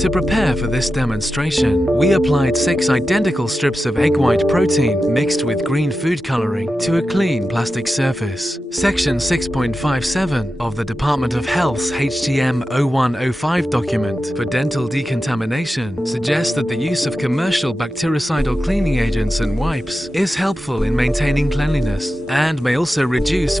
To prepare for this demonstration, we applied six identical strips of egg white protein mixed with green food coloring to a clean plastic surface. Section 6.57 of the Department of Health's HTM 0105 document for dental decontamination suggests that the use of commercial bactericidal cleaning agents and wipes is helpful in maintaining cleanliness and may also reduce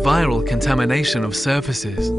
viral contamination of surfaces.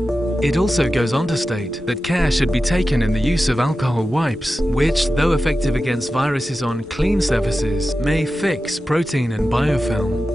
It also goes on to state that care should be taken in the use of alcohol wipes, which, though effective against viruses on clean surfaces, may fix protein and biofilm.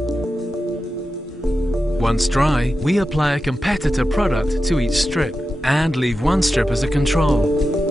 Once dry, we apply a competitor product to each strip and leave one strip as a control.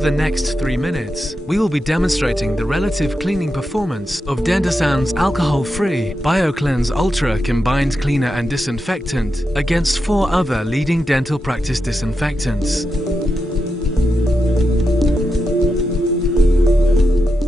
The next three minutes, we will be demonstrating the relative cleaning performance of Dentisan's alcohol-free BioCleanse Ultra combined cleaner and disinfectant against four other leading dental practice disinfectants.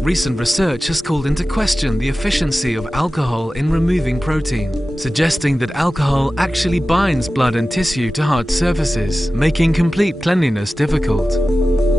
Recent research has called into question the efficiency of alcohol in removing protein, suggesting that alcohol actually binds blood and tissue to hard surfaces, making complete cleanliness difficult.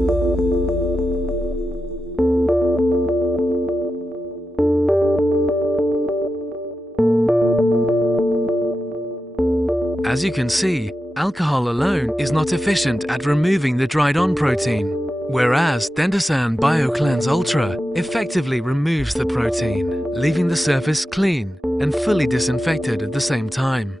As you can see, alcohol alone is not efficient at removing the dried-on protein, whereas Dentisan BioCleanse Ultra effectively removes the protein, leaving the surface clean and fully disinfected at the same time.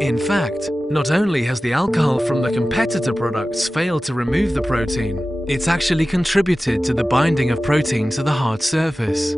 In fact, not only has the alcohol from the competitor products failed to remove the protein, it's actually contributed to the binding of protein to the hard surface.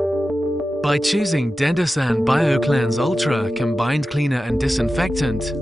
By choosing Dentisan BioCleanse Ultra Combined Cleaner and Disinfectant,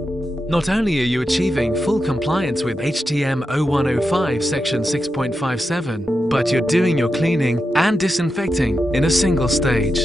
not only are you achieving full compliance with HTM 0105 section 6.57, but you're doing your cleaning and disinfecting in a single stage.